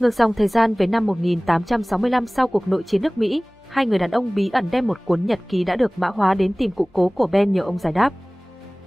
Ngược dòng thời gian về năm 1865 sau cuộc nội chiến nước Mỹ, hai người đàn ông bí ẩn đem một cuốn nhật ký đã được mã hóa đến tìm cụ cố của Ben nhờ ông giải đáp.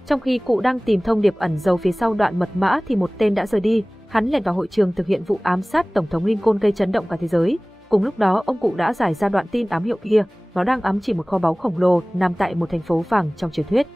Trong khi cụ đang tìm thông điệp ẩn giấu phía sau đoạn mật mã thì một tên đã rời đi, hắn lẻn vào hội trường thực hiện vụ ám sát Tổng thống Lincoln gây chấn động cả thế giới. Cùng lúc đó, ông cụ đã giải ra đoạn tin ám hiệu kia, nó đang ám chỉ một kho báu khổng lồ nằm tại một thành phố vàng trong truyền thuyết.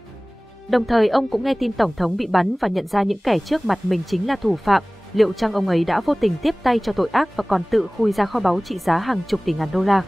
Đồng thời ông cũng nghe tin Tổng thống bị bắn và nhận ra những kẻ trước mặt mình chính là thủ phạm, liệu chăng ông ấy đã vô tình tiếp tay cho tội ác và còn tự khui ra kho báu trị giá hàng chục tỷ ngàn đô la.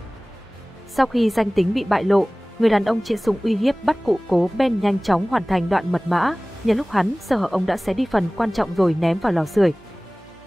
Sau khi danh tính bị bại lộ, người đàn ông chĩa súng uy hiếp bắt cụ cố Ben nhanh chóng hoàn thành đoạn mật mã, nhân lúc hắn sơ hở ông đã xé đi phần quan trọng rồi ném vào lò sưởi.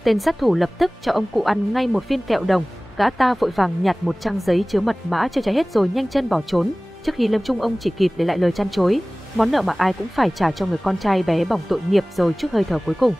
Tên sát thủ lập tức cho ông cụ ăn ngay một viên kẹo đồng, gã ta vội vàng nhặt một trang giấy chứa mật mã chưa cháy hết rồi nhanh chân bỏ trốn, trước khi lâm trung ông chỉ kịp để lại lời chăn chối, món nợ mà ai cũng phải trả cho người con trai bé bỏng tội nghiệp rồi trước hơi thở cuối cùng.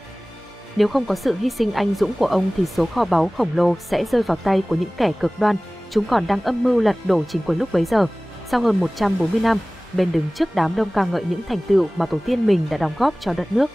Nếu không có sự hy sinh anh dũng của ông thì số kho báu khổng lồ sẽ rơi vào tay của những kẻ cực đoan, chúng còn đang âm mưu lật đổ chính quyền lúc bấy giờ. Sau hơn 140 năm, bên đứng trước đám đông ca ngợi những thành tựu mà tổ tiên mình đã đóng góp cho đất nước.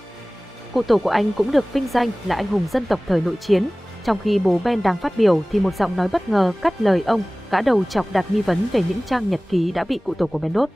Cụ tổ của anh cũng được vinh danh là anh hùng dân tộc thời nội chiến. Trong khi bố Ben đang phát biểu thì một giọng nói bất ngờ cắt lời ông, gã đầu chọc đặt nghi vấn về những trang nhật ký đã bị cụ tổ của Ben đốt.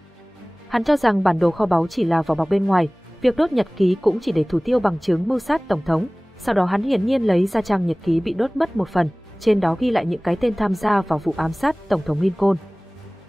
Hắn cho rằng bản đồ kho báu chỉ là vỏ bọc bên ngoài, việc đốt nhật ký cũng chỉ để thủ tiêu bằng chứng mưu sát tổng thống. Sau đó hắn hiển nhiên lấy ra trang nhật ký bị đốt mất một phần, trên đó ghi lại những cái tên tham gia vào vụ ám sát tổng thống Lincoln.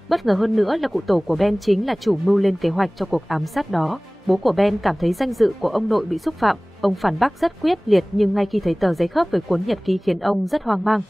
Bất ngờ hơn nữa là cụ tổ của Ben chính là chủ mưu lên kế hoạch cho cuộc ám sát đó. Bố của Ben cảm thấy danh dự của ông nội bị xúc phạm, ông phản bác rất quyết liệt nhưng ngay khi thấy tờ giấy khớp với cuốn nhật ký khiến ông rất hoang mang.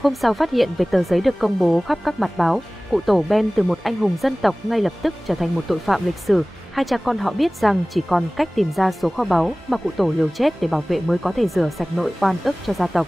Hôm sau phát hiện về tờ giấy được công bố khắp các mặt báo, cụ tổ Ben từ một anh hùng dân tộc ngay lập tức trở thành một tội phạm lịch sử. Hai cha con họ biết rằng chỉ còn cách tìm ra số kho báu mà cụ tổ liều chết để bảo vệ mới có thể rửa sạch nội oan ức cho gia tộc.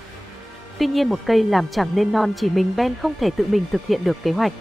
Tuy nhiên một cây làm chẳng nên non chỉ mình Ben không thể tự mình thực hiện được kế hoạch.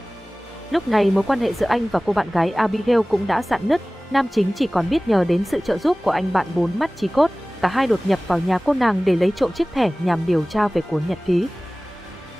Lúc này mối quan hệ giữa anh và cô bạn gái Abigail cũng đã dạn nứt, nam chính chỉ còn biết nhờ đến sự trợ giúp của anh bạn bốn mắt trí cốt, cả hai đột nhập vào nhà cô nàng để lấy trộm chiếc thẻ nhằm điều tra về cuốn nhật ký.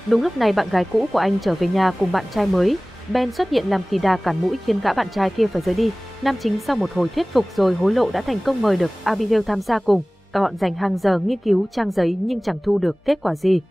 Đúng lúc này bạn gái cũ của anh trở về nhà cùng bạn trai mới, Ben xuất hiện làm kỳ đà cản mũi khiến gã bạn trai kia phải rời đi. Nam chính sau một hồi thuyết phục rồi hối lộ đã thành công mời được Abigail tham gia cùng. Cả bọn dành hàng giờ nghiên cứu trang giấy nhưng chẳng thu được kết quả gì.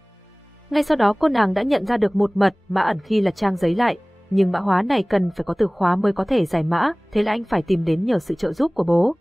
Ngay sau đó cô nàng đã nhận ra được một mật mã ẩn khi là trang giấy lại, nhưng mã hóa này cần phải có từ khóa mới có thể giải mã, thế là anh phải tìm đến nhờ sự trợ giúp của bố.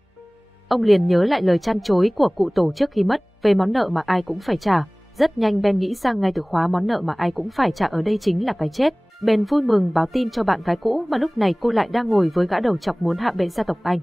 Ông liền nhớ lại lời chăn chối của cụ tổ trước khi mất về món nợ mà ai cũng phải trả. Rất nhanh Ben nghĩ sang ngay từ khóa món nợ mà ai cũng phải trả ở đây chính là cái chết. Ben vui mừng báo tin cho bạn gái cũ mà lúc này cô lại đang ngồi với gã đầu chọc muốn hạ bệ gia tộc anh.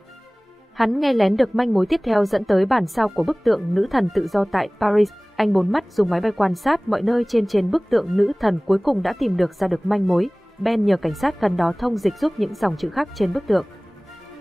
Hắn nghe lén được manh mối tiếp theo dẫn tới bản sao của bức tượng nữ thần tự do tại Paris. Anh bốn mắt dùng máy bay quan sát mọi nơi trên trên bức tượng nữ thần cuối cùng đã tìm được ra được manh mối. Ben nhờ cảnh sát gần đó thông dịch giúp những dòng chữ khác trên bức tượng.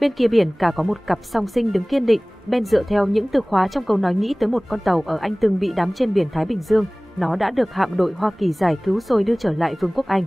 Bên kia biển cả có một cặp song sinh đứng kiên định, Ben dựa theo những từ khóa trong câu nói nghĩ tới một con tàu ở Anh từng bị đắm trên biển Thái Bình Dương, nó đã được hạm đội Hoa Kỳ giải cứu rồi đưa trở lại Vương quốc Anh.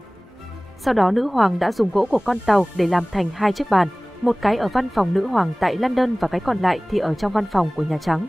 Sau đó nữ hoàng đã dùng gỗ của con tàu để làm thành hai chiếc bàn, một cái ở văn phòng nữ hoàng tại London và cái còn lại thì ở trong văn phòng của Nhà Trắng.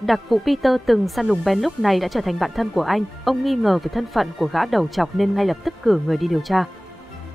Đặc vụ Peter từng săn lùng Ben lúc này đã trở thành bạn thân của anh, ông nghi ngờ về thân phận của gã đầu chọc nên ngay lập tức cử người đi điều tra.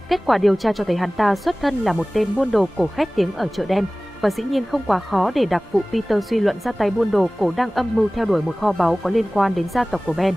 Kết quả điều tra cho thấy hắn ta xuất thân là một tên buôn đồ cổ khét tiếng ở chợ đen, và dĩ nhiên không quá khó để đặc vụ Peter suy luận ra tay buôn đồ cổ đang âm mưu theo đuổi một kho báu có liên quan đến gia tộc của Ben.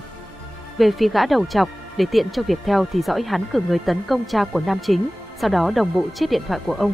Về phía gã đầu chọc, để tiện cho việc theo thì dõi hắn cử người tấn công cha của nam chính, sau đó đồng bộ chiếc điện thoại của ông.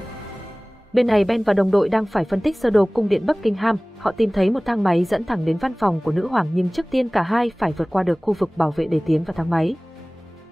Bên này Ben và đồng đội đang phải phân tích sơ đồ cung điện Buckingham, họ tìm thấy một thang máy dẫn thẳng đến văn phòng của nữ hoàng nhưng trước tiên cả hai phải vượt qua được khu vực bảo vệ để tiến vào thang máy.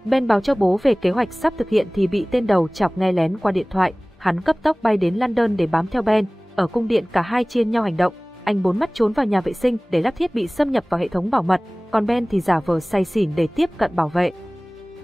Ben báo cho bố về kế hoạch sắp thực hiện thì bị tên đầu chọc nghe lén qua điện thoại, hắn cấp tốc bay đến London để bám theo Ben, ở cung điện cả hai chia nhau hành động, anh bốn mắt trốn vào nhà vệ sinh để lắp thiết bị xâm nhập vào hệ thống bảo mật, còn Ben thì giả vờ say xỉn để tiếp cận bảo vệ.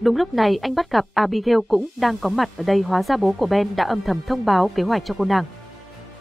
Đúng lúc này anh bắt gặp Abigail cũng đang có mặt ở đây hóa ra bố của Ben đã âm thầm thông báo kế hoạch cho cô nàng.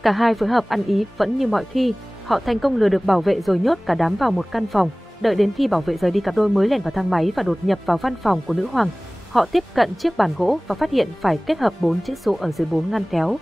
Cả hai phối hợp ăn ý vẫn như mọi khi, họ thành công lừa được bảo vệ rồi nhốt cả đám vào một căn phòng, đợi đến khi bảo vệ rời đi cặp đôi mới lẻn vào thang máy và đột nhập vào văn phòng của nữ hoàng. Họ tiếp cận chiếc bàn gỗ và phát hiện phải kết hợp bốn chữ số ở dưới bốn ngăn kéo.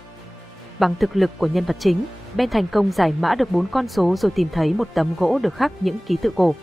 Bằng thực lực của nhân vật chính, Ben thành công giải mã được bốn con số rồi tìm thấy một tấm gỗ được khắc những ký tự cổ.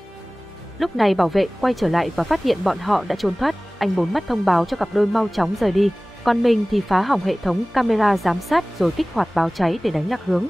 Lúc này bảo vệ quay trở lại và phát hiện bọn họ đã trốn thoát, anh bốn mắt thông báo cho cặp đôi mau chóng rời đi, còn mình thì phá hỏng hệ thống camera giám sát rồi kích hoạt báo cháy để đánh lạc hướng.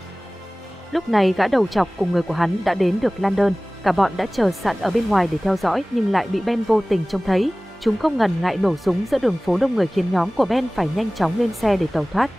Lúc này gã đầu chọc cùng người của hắn đã đến được London, cả bọn đã chờ sẵn ở bên ngoài để theo dõi, nhưng lại bị Ben vô tình trông thấy. Chúng không ngần ngại nổ súng giữa đường phố đông người khiến nhóm của Ben phải nhanh chóng lên xe để tẩu thoát.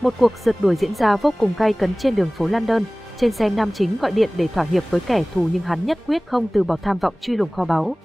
Một cuộc rượt đuổi diễn ra vô cùng cay cấn trên đường phố London. Trên xe nam chính gọi điện để thỏa hiệp với kẻ thù nhưng hắn nhất quyết không từ bỏ tham vọng truy lùng kho báu.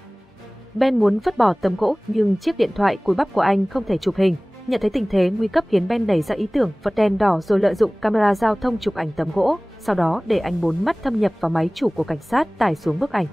Ben muốn vứt bỏ tấm gỗ, nhưng chiếc điện thoại cùi bắp của anh không thể chụp hình. Nhận thấy tình thế nguy cấp khiến Ben nảy ra ý tưởng vật đèn đỏ rồi lợi dụng camera giao thông chụp ảnh tấm gỗ, sau đó để anh bốn mắt thâm nhập vào máy chủ của cảnh sát tải xuống bức ảnh.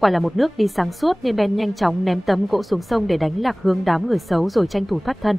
Quả là một nước đi sáng suốt nên Ben nhanh chóng ném tấm gỗ xuống sông để đánh lạc hướng đám người xấu rồi tranh thủ thoát thân.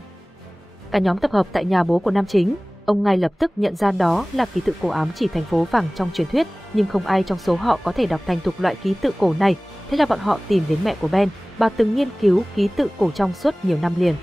Cả nhóm tập hợp tại nhà bố của nam chính, ông ngay lập tức nhận ra đó là ký tự cổ ám chỉ thành phố vàng trong truyền thuyết, nhưng không ai trong số họ có thể đọc thành thục loại ký tự cổ này, thế là bọn họ tìm đến mẹ của Ben, bà từng nghiên cứu ký tự cổ trong suốt nhiều năm liền.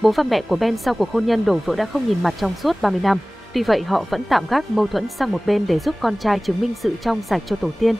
Bố và mẹ của Ben sau cuộc hôn nhân đổ vỡ đã không nhìn mặt trong suốt 30 năm, tuy vậy họ vẫn tạm gác mâu thuẫn sang một bên để giúp con trai chứng minh sự trong sạch cho tổ tiên.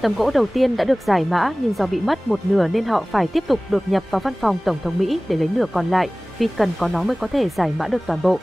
Tấm gỗ đầu tiên đã được giải mã nhưng do bị mất một nửa nên họ phải tiếp tục đột nhập vào văn phòng Tổng thống Mỹ để lấy nửa còn lại, vì cần có nó mới có thể giải mã được toàn bộ.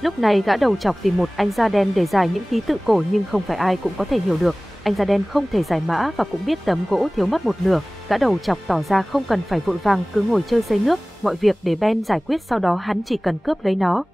Lúc này gã đầu chọc tìm một anh da đen để giải những ký tự cổ nhưng không phải ai cũng có thể hiểu được. Anh da đen không thể giải mã và cũng biết tấm gỗ thiếu mất một nửa. Gã đầu chọc tỏ ra không cần phải vội vàng cứ ngồi chơi dây nước, mọi việc để Ben giải quyết sau đó hắn chỉ cần cướp lấy nó.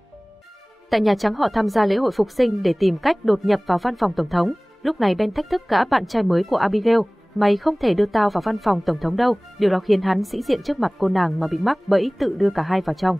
Tại Nhà Trắng họ tham gia lễ hội phục sinh để tìm cách đột nhập vào văn phòng Tổng thống. Lúc này Ben thách thức gã bạn trai mới của Abigail, mày không thể đưa tao vào văn phòng Tổng thống đâu, điều đó khiến hắn sĩ diện trước mặt cô nàng mà bị mắc bẫy tự đưa cả hai vào trong.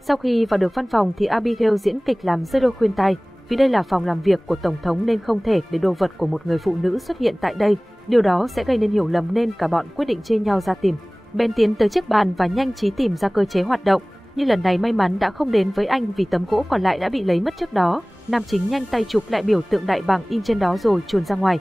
Sau khi vào được văn phòng thì Abigail diễn kịch làm rơi đôi khuyên tai, vì đây là phòng làm việc của Tổng thống nên không thể để đồ vật của một người phụ nữ xuất hiện tại đây, điều đó sẽ gây nên hiểu lầm nên cả bọn quyết định chia nhau ra tìm. Ben tiến tới chiếc bàn và nhanh trí tìm ra cơ chế hoạt động, nhưng lần này may mắn đã không đến với anh vì tấm gỗ còn lại đã bị lấy mất trước đó. Nam chính nhanh tay chụp lại biểu tượng đại bàng in trên đó rồi chuồn ra ngoài.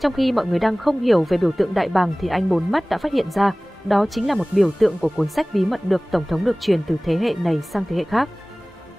Trong khi mọi người đang không hiểu về biểu tượng đại bàng thì anh bốn mắt đã phát hiện ra, đó chính là một biểu tượng của cuốn sách bí mật được Tổng thống được truyền từ thế hệ này sang thế hệ khác.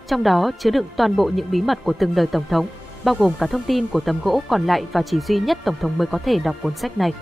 Trong đó chứa đựng toàn bộ những bí mật của từng đời Tổng thống, bao gồm cả thông tin của tấm gỗ còn lại và chỉ duy nhất Tổng thống mới có thể đọc cuốn sách này.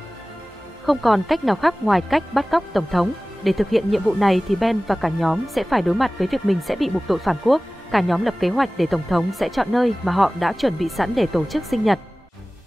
Không còn cách nào khác ngoài cách bắt cóc Tổng thống, để thực hiện nhiệm vụ này thì Ben và cả nhóm sẽ phải đối mặt với việc mình sẽ bị buộc tội phản quốc. Cả nhóm lập kế hoạch để Tổng thống sẽ chọn nơi mà họ đã chuẩn bị sẵn để tổ chức sinh nhật.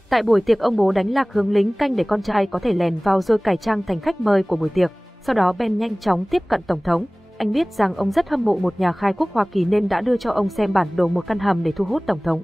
Tại buổi tiệc ông bố đánh lạc hướng lính canh để con trai có thể lèn vào rồi cải trang thành khách mời của buổi tiệc. Sau đó Ben nhanh chóng tiếp cận Tổng thống. Anh biết rằng ông rất hâm mộ một nhà khai quốc Hoa Kỳ nên đã đưa cho ông xem bản đồ một căn hầm để thu hút Tổng thống.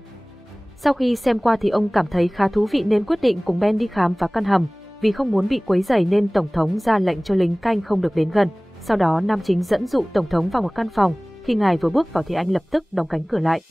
Sau khi xem qua thì ông cảm thấy khá thú vị nên quyết định cùng Ben đi khám phá căn hầm. Vì không muốn bị quấy rầy nên Tổng thống ra lệnh cho lính canh không được đến gần. Sau đó Nam Chính dẫn dụ Tổng thống vào một căn phòng. Khi ngài vừa bước vào thì anh lập tức đóng cánh cửa lại.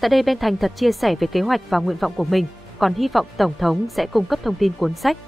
Tại đây Ben thành thật chia sẻ về kế hoạch và nguyện vọng của mình, còn hy vọng Tổng thống sẽ cung cấp thông tin cuốn sách.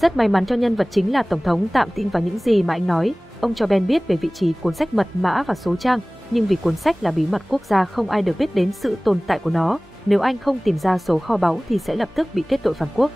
Rất may mắn cho nhân vật chính là Tổng thống tạm tin vào những gì mà anh nói, ông cho Ben biết về vị trí cuốn sách mật mã và số trang, nhưng vì cuốn sách là bí mật quốc gia không ai được biết đến sự tồn tại của nó, nếu anh không tìm ra số kho báu thì sẽ lập tức bị kết tội phản quốc.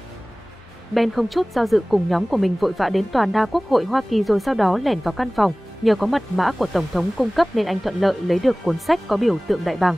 Ben không chút do dự cùng nhóm của mình vội vã đến tòa đa quốc hội Hoa Kỳ rồi sau đó lẻn vào căn phòng, nhờ có mật mã của Tổng thống cung cấp nên anh thuận lợi lấy được cuốn sách có biểu tượng đại bàng.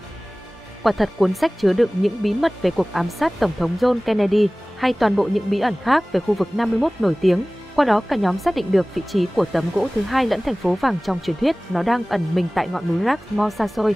Quả thật cuốn sách chứa đựng những bí mật về cuộc ám sát Tổng thống John Kennedy hay toàn bộ những bí ẩn khác về khu vực 51 nổi tiếng. Qua đó cả nhóm xác định được vị trí của tấm gỗ thứ hai lẫn thành phố vàng trong truyền thuyết, nó đang ẩn mình tại ngọn núi Rushmore xa xôi.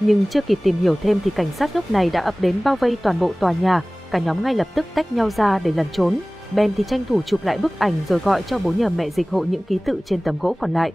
Nhưng chưa kịp tìm hiểu thêm thì cảnh sát lúc này đã ập đến bao vây toàn bộ tòa nhà, cả nhóm ngay lập tức tách nhau ra để lẩn trốn. Ben thì tranh thủ chụp lại bức ảnh rồi gọi cho bố nhờ mẹ dịch hộ những ký tự trên tấm gỗ còn lại.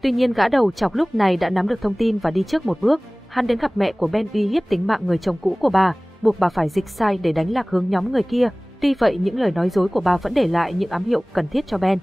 Tuy nhiên gã đầu chọc lúc này đã nắm được thông tin và đi trước một bước, hắn đến gặp mẹ của Ben uy hiếp tính mạng người chồng cũ của bà, buộc bà phải dịch sai để đánh lạc hướng nhóm người kia. Tuy vậy những lời nói dối của bà vẫn để lại những ám hiệu cần thiết cho Ben.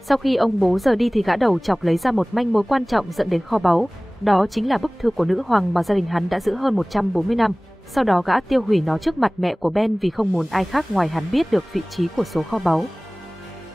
Sau khi ông bố giờ đi thì gã đầu chọc lấy ra một manh mối quan trọng dẫn đến kho báu, đó chính là bức thư của nữ hoàng mà gia đình hắn đã giữ hơn 140 năm. Sau đó gã tiêu hủy nó trước mặt mẹ của Ben vì không muốn ai khác ngoài hắn biết được vị trí của số kho báu.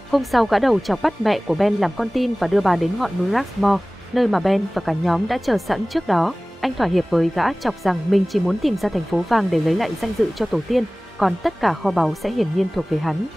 Hôm sau gã đầu chọc bắt mẹ của Ben làm con tin và đưa bà đến ngọn núi Rushmore, nơi mà Ben và cả nhóm đã chờ sẵn trước đó. Anh thỏa hiệp với gã chọc rằng mình chỉ muốn tìm ra thành phố vàng để lấy lại danh dự cho tổ tiên, còn tất cả kho báu sẽ hiển nhiên thuộc về hắn.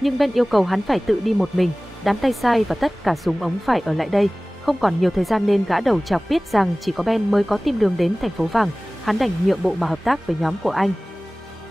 Nhưng Ben yêu cầu hắn phải tự đi một mình, đám tay sai và tất cả súng ống phải ở lại đây. Không còn nhiều thời gian nên gã đầu chọc biết rằng chỉ có Ben mới có tìm đường đến thành phố vàng, hắn đành nhượng bộ mà hợp tác với nhóm của anh.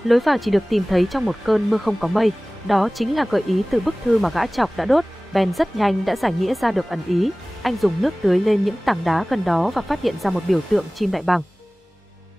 Lối vào chỉ được tìm thấy trong một cơn mưa không có mây, đó chính là gợi ý từ bức thư mà gã chọc đã đốt. Ben rất nhanh đã giải nghĩa ra được ẩn ý, anh dùng nước tưới lên những tảng đá gần đó và phát hiện ra một biểu tượng chim đại bàng.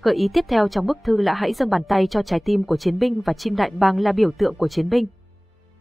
Gợi ý tiếp theo trong bức thư là hãy dâng bàn tay cho trái tim của chiến binh và chim đại bàng là biểu tượng của chiến binh.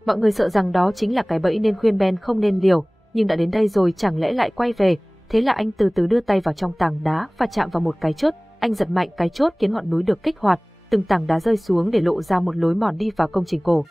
Mọi người sợ rằng đó chính là cái bẫy nên khuyên Ben không nên liều, nhưng đã đến đây rồi chẳng lẽ lại quay về, thế là anh từ từ đưa tay vào trong tảng đá và chạm vào một cái chốt, anh giật mạnh cái chốt khiến ngọn núi được kích hoạt, từng tảng đá rơi xuống để lộ ra một lối mòn đi vào công trình cổ.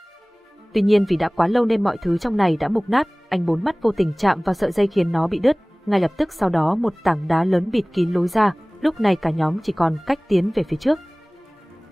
Tuy nhiên vì đã quá lâu nên mọi thứ trong này đã mục nát, anh bốn mắt vô tình chạm vào sợi dây khiến nó bị đứt, ngay lập tức sau đó một tảng đá lớn bịt kín lối ra, lúc này cả nhóm chỉ còn cách tiến về phía trước.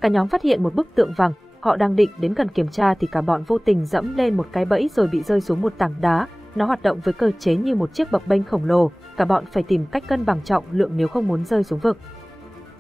Cả nhóm phát hiện một bức tượng vàng, họ đang định đến gần kiểm tra thì cả bọn vô tình dẫm lên một cái bẫy rồi bị rơi xuống một tảng đá, nó hoạt động với cơ chế như một chiếc bập bênh khổng lồ, cả bọn phải tìm cách cân bằng trọng lượng nếu không muốn rơi xuống vực.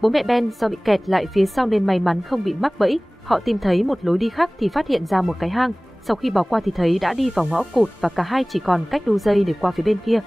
Bố mẹ Ben do bị kẹt lại phía sau nên may mắn không bị mắc bẫy, họ tìm thấy một lối đi khác thì phát hiện ra một cái hang, sau khi bỏ qua thì thấy đã đi vào ngõ cụt và cả hai chỉ còn cách đu dây để qua phía bên kia.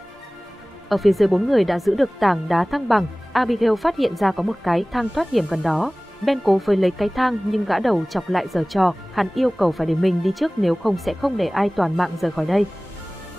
Ở phía dưới bốn người đã giữ được tảng đá thăng bằng, Abigail phát hiện ra có một cái thang thoát hiểm gần đó. Ben cố với lấy cái thang nhưng gã đầu chọc lại giờ trò, hắn yêu cầu phải để mình đi trước nếu không sẽ không để ai toàn mạng rời khỏi đây.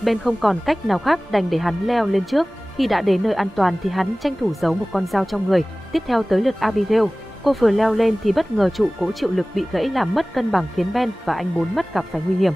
Ben không còn cách nào khác đành để hắn leo lên trước, khi đã đến nơi an toàn thì hắn tranh thủ giấu một con dao trong người, tiếp theo tới lượt Abigail. Cô vừa leo lên thì bất ngờ trụ cỗ chịu lực bị gãy làm mất cân bằng khiến Ben và anh bốn mất gặp phải nguy hiểm.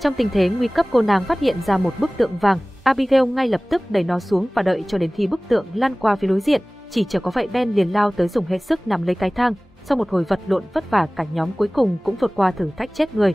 Trong tình thế nguy cấp cô nàng phát hiện ra một bức tượng vàng, Abigail ngay lập tức đẩy nó xuống và đợi cho đến khi bức tượng lăn qua phía đối diện, chỉ chờ có vậy Ben liền lao tới dùng hết sức nằm lấy cái thang, sau một hồi vật lộn vất vả cả nhóm cuối cùng cũng vượt qua thử thách chết người.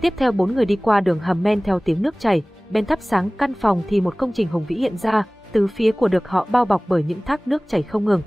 Tiếp theo bốn người đi qua đường hầm men theo tiếng nước chảy, bên thắp sáng căn phòng thì một công trình hùng vĩ hiện ra, từ phía của được họ bao bọc bởi những thác nước chảy không ngừng.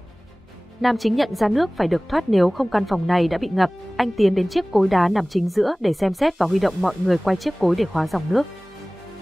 Nam chính nhận ra nước phải được thoát nếu không căn phòng này đã bị ngập, anh tiến đến chiếc cối đá nằm chính giữa để xem xét và huy động mọi người quay chiếc cối để khóa dòng nước.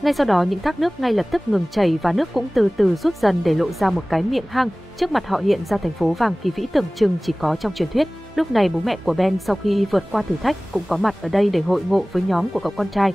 Ngay sau đó những thác nước ngay lập tức ngừng chảy và nước cũng từ từ rút dần để lộ ra một cái miệng hang, trước mặt họ hiện ra thành phố vàng kỳ vĩ tưởng chừng chỉ có trong truyền thuyết. Lúc này bố mẹ của Ben sau khi vượt qua thử thách cũng có mặt ở đây để hội ngộ với nhóm của cậu con trai.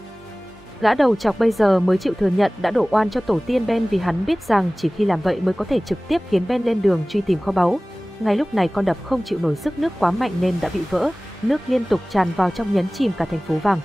Gã đầu chọc bây giờ mới chịu thừa nhận đã đổ oan cho tổ tiên Ben vì hắn biết rằng chỉ khi làm vậy mới có thể trực tiếp khiến Ben lên đường truy tìm kho báu. Ngay lúc này con đập không chịu nổi sức nước quá mạnh nên đã bị vỡ, nước liên tục tràn vào trong nhấn chìm cả thành phố vàng.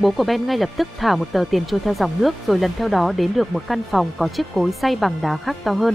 Bố của Ben ngay lập tức thả một tờ tiền trôi theo dòng nước rồi lần theo đó đến được một căn phòng có chiếc cối xay bằng đá khác to hơn.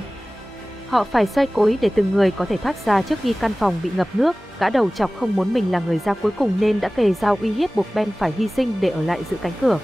Họ phải xoay cối để từng người có thể thoát ra trước khi căn phòng bị ngập nước, gã đầu chọc không muốn mình là người ra cuối cùng nên đã kề dao uy hiếp buộc Ben phải hy sinh để ở lại giữ cánh cửa.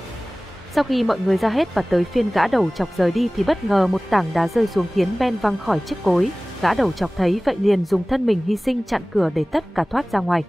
Sau khi mọi người ra hết và tới phiên gã đầu chọc rời đi thì bất ngờ một tảng đá rơi xuống khiến Ben văng khỏi chiếc cối, gã đầu chọc thấy vậy liền dùng thân mình hy sinh chặn cửa để tất cả thoát ra ngoài.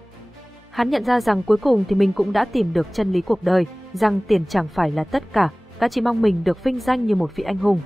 Hắn nhận ra rằng cuối cùng thì mình cũng đã tìm được chân lý cuộc đời, rằng tiền chẳng phải là tất cả, Cả chỉ mong mình được vinh danh như một vị anh hùng.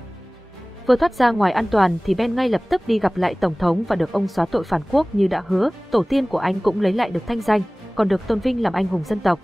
Vừa thoát ra ngoài an toàn thì Ben ngay lập tức đi gặp lại Tổng thống và được ông xóa tội phản quốc như đã hứa, tổ tiên của anh cũng lấy lại được thanh danh, còn được tôn vinh làm anh hùng dân tộc.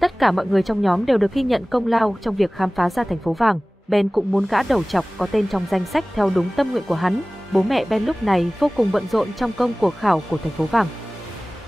Tất cả mọi người trong nhóm đều được ghi nhận công lao trong việc khám phá ra thành phố vàng. Ben cũng muốn gã đầu chọc có tên trong danh sách theo đúng tâm nguyện của hắn. Bố mẹ Ben lúc này vô cùng bận rộn trong công cuộc khảo của thành phố vàng.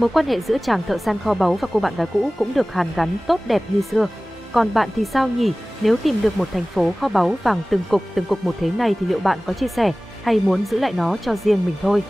Mối quan hệ giữa chàng thợ săn kho báu và cô bạn gái cũ cũng được hàn gắn tốt đẹp như xưa. Còn bạn thì sao nhỉ? Nếu tìm được một thành phố kho báu vàng từng cục từng cục một thế này thì liệu bạn có chia sẻ hay muốn giữ lại nó cho riêng mình thôi?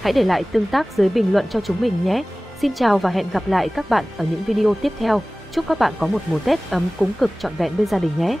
Hãy để lại tương tác dưới bình luận cho chúng mình nhé. Xin chào và hẹn gặp lại các bạn ở những video tiếp theo. Chúc các bạn có một mùa Tết ấm cúng cực trọn vẹn bên gia đình nhé.